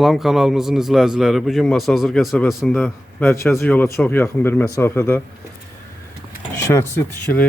Salam kanalımızın izləyiciləri. Bugün Masazır qəsəbəsində mərkəzi yola çox yaxın bir məsafədə şəxsi tikili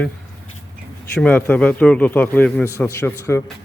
2 mərtəbə 4 otaqlı evimiz satışa çıxıb.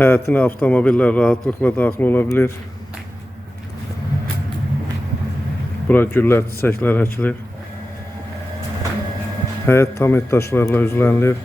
Həyətinə avtomobillər rahatlıqla daxil ola bilir. Bura güllər, çiçəklər əkilir. Həyət tam daşlarla üzlənilir.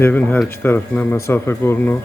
Evin hər iki tərəfindən məsafə qorunur.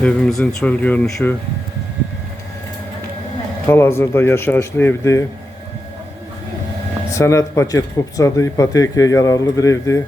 Evimizin çöl görünüşü hal-hazırda yaşayışlı evdir. Sənəd paket kupçadır, ipotekaya yararlı bir evdir.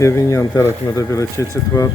Evin yan tərəfində də belə keçid var.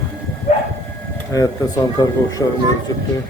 Həyətdə santar qovşağı mövcuddur.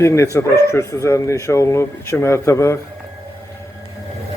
Bir neçə daş kürsü üzərində inşa olunub, 2 mərtəbə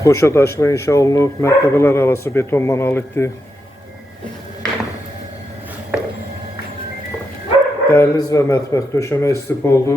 Qoşa daşla inşa olunub, mərtəbələr arası beton monolitdir. Dəhliz və mətbəx döşəmə istif oldu.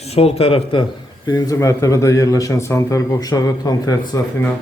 Sol tərəfdə birinci mərtəbədə yerləşən santar qovşağı tam təchizatı ilə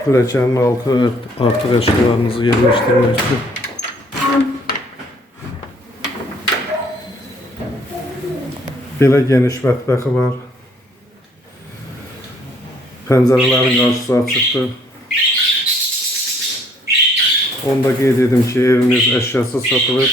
Pilləkənin altı artıq əşyalarınızı yerləşdirmək üçün Belə geniş mətbəxi var. Pəncərələrin qarşısı açıqdır. Onu da qeyd edim ki, evimiz əşyasız satılır.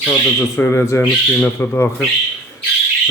Sadəcə söyləyəcəyimiz qiymətə daxil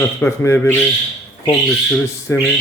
mətbəx mebeli, kombi sürü sistemi,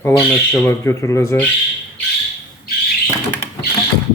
qalan əşyalar götürüləcək.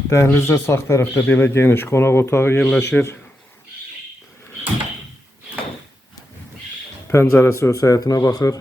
Dəhlizdə sağ tərəfdə belə geniş qonaq otağı yerləşir. Pəncərəsi öz həyətinə baxır.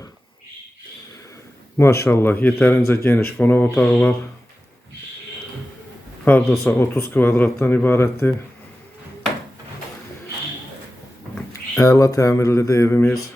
Maşallah, yetərincə geniş qonaq otağı var. Hardasa 30 kvadratdan ibarətdir. Əla təmirlidir evimiz.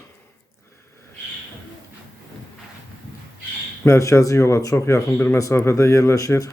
Mərkəzi yola çox yaxın bir məsafədə yerləşir.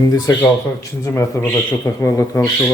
İndi isə qalxaq ikinci mərtəbədəki otaqlarla tanış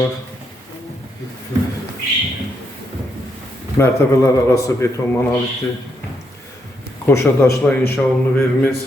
Mərtəbələr arası beton monolitdir. Qoşa daşla inşa evimiz.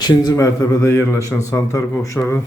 İkinci mərtəbədə yerləşən santar qovşağı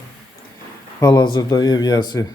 hal-hazırda ev yəsi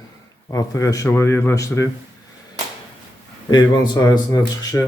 artıq əşyalar yerləşdirib. Eyvan sahəsinə çıxışı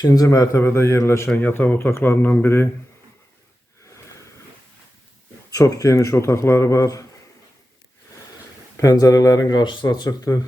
İkinci mərtəbədə yerləşən yataq otaqlarından biri. Çox geniş otaqları var. Pəncərələrin qarşısı açıqdır.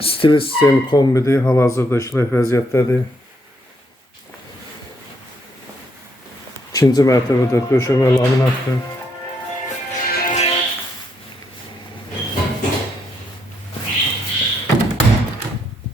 Stil sistemi kombidir, hal-hazırda işlək vəziyyətdədir. İkinci mərtəbədə döşəmə laminatdır.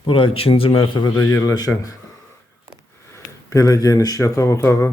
Bura ikinci mərtəbədə yerləşən belə geniş yataq otağı.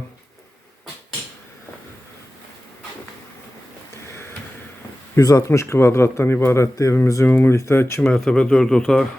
...160 kvadratdan ibarətdir evimiz ümumilikdə 2 mərtəbə 4 otaq.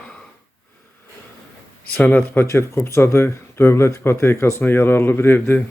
Sənəd paket kupçadır. Dövlət ipotekasına yararlı bir evdir.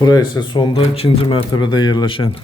Bura isə sonda ikinci mərtəbədə yerləşən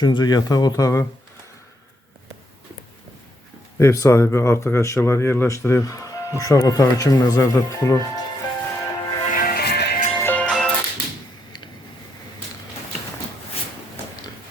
üçüncü yataq otağı. Ev sahibi artıq əşyalar yerləşdirib. Uşaq otağı kimi nəzərdə tutulur.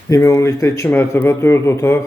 Ümumilikdə 2 mərtəbə 4 otaq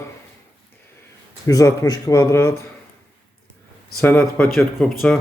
160 kvadrat sənəd paket kopça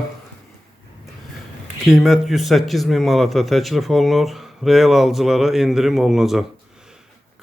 Qiymət 108 min manata təklif olunur. Real alıcılara indirim olunacaq.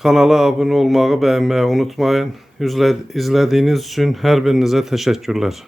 Kanala abunə olmağı, bəyənməyi unutmayın. İzlədiyiniz üçün hər birinizə təşəkkürlər.